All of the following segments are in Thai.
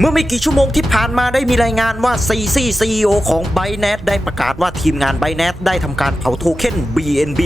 เมื่อไม่กี่ชั่วโมงที่ผ่านมาได้มีรายงานว่า CC CEO ของ b i n a n c e ได้ประกาศว่าทีมงาน b i n a n c e ได้ทำการเผาโทเค็น BNB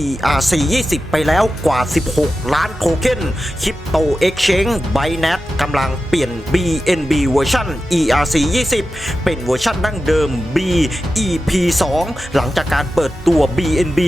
ERC 20ไปแล้วกว่า 16 ล้านโทเค็นคริปโต Exchange b i n a n c e กำลังเปลี่ยน BNB เวอร์ชัน ERC 20เป็นเวอร์ชันดั้งเดิม BEP 2หลังจากการเปิดตัว BNB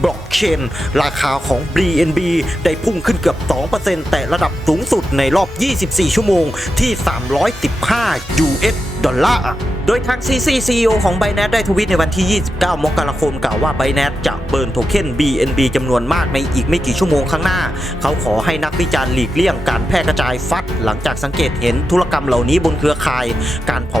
Blockchain ราคาของ BNB ได้พุ่งขึ้นเกือบ 2%แต่ระดับสูงสุดในรอบ 24 ชั่วโมงที่3 315 US ดอลลาร์ โดยทาง CC CEO ของ Binance ได้ทวีตในวันที่ 29 มกราคมกล่าวว่า Binance จะเบิร์นโทเค็น BNB จำนวนมากในอีกไม่กี่ชั่วโมงข้างหน้า เขาขอให้นักวิจารณ์หลีกเลี่ยงการแพร่กระจายฟัด หลังจากสังเกตเห็นธุรกรรมเหล่านี้บนเครือข่าย การเผา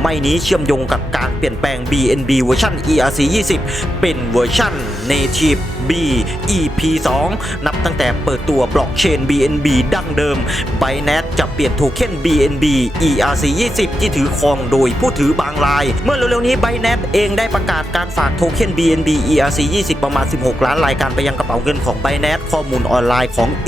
ไหม้นี้เชื่อมโยงกับการเปลี่ยนแปลง BNB เวอร์ชัน ERC 20 เป็นเวอร์ชัน Native BEP 2นับตั้งแต่เปิดตัวบล็อกเชน BNB ดั้งเดิม Binance จะเปลี่ยนโทเค็น BNB ERC 20ที่ถือครองโดยผู้ถือบางราย เมื่อเร็วๆนี้ Binance เองได้ประกาศการฝากโทเค็น BNB ERC 20 ประมาณ 16 ล้านรายการไปยังกระเป๋าเงินของ Binance ข้อมูลออนไลน์ของ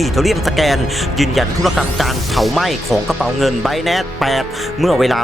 Ethereum Scan ยืนยันธุรกรรมการเผาไหม้ของกระเป๋าเงิน Binance 8เมื่อเวลา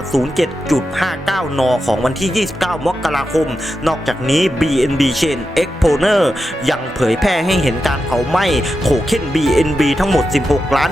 07.59 น ของวันที่ 29 มกราคม นอกจากนี้ BNB Chain Exponer ยังเผยแพร่ให้เห็นการเผาไหม้โทเค็น BNB ทั้งหมด 16 ล้าน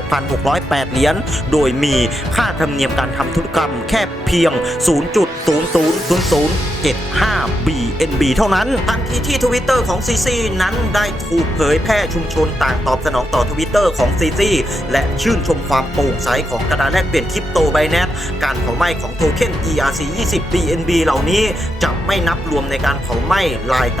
186,608 เหรียญ โดยมีค่าธรรมเนียมการทำธุรกรรมแค่เพียง 0.0000 75BNB เท่านั้นทันทีที่ทวิตเตอร์ของซีซีนั้นได้ถูกเผยแพร่ชุมชนต่างตอบสนองต่อทวิตเตอร์ของซีซีและชื่นชมความโปร่งใสของกระดาษแลกเปลี่ยนคริปโตไบแนทการเผาไหม้ของโทเค็น ERC 20 BNB เหล่านี้จะไม่นับรวมในการเผาไหม้ลายไต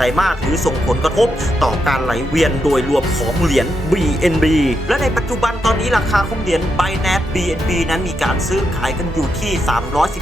รมาสหรือส่งผลกระทบต่อการไหลเวียนโดยรวมของเหรียญ BNB และในปัจจุบันตอนนี้ราคาของเหรียญ Binance BNB นั้นมีการซื้อขายกันอยู่ที่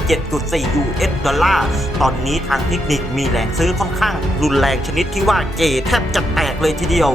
317.4 US ดอลลาร์ ตอนนี้ทางเทคนิคมีแรงซื้อค่อนข้างรุนแรงชนิดที่ว่าเจแทบจะแตกเลยทีเดียว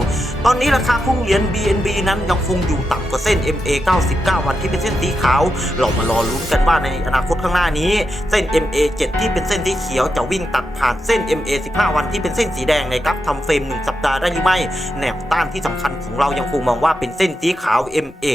ตอนนี้ราคาของเหรียญ BNB นั้นยังคงอยู่ต่ำกว่าเส้น MA 99 วันที่เป็นเส้นสีขาว เรามารอลุ้นกันว่าในอนาคตข้างหน้านี้ เส้น MA 7 ที่เป็นเส้นสีเขียวจะวิ่งตัดผ่านเส้น MA 15 วันที่เป็นเส้นสีแดงในกราฟทำเฟรม 1 สัปดาห์ได้หรือไม่แนวต้านที่สำคัญของเรายังคงมองว่าเป็นเส้นสีขาว MA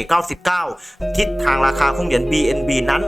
99 ทิศทางราคาของเหรียญ BNB นั้น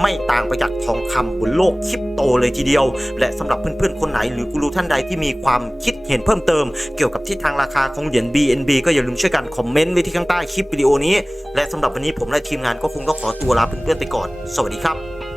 ไม่ต่างไปจากทองคำบนโลกคริปโตเลยทีเดียว และสำหรับเพื่อนๆ คนไหนหรือกูรูท่านใดที่มีความคิดเห็นเพิ่มเติม เกี่ยวกับทิศทางราคาของเหรียญ BNB ก็อย่าลืมช่วยกันคอมเมนต์ไว้ที่ข้างใต้คลิปวิดีโอนี้ และสำหรับวันนี้ผมและทีมงานก็คงต้องขอตัวลาเพื่อนๆไปก่อน สวัสดีครับ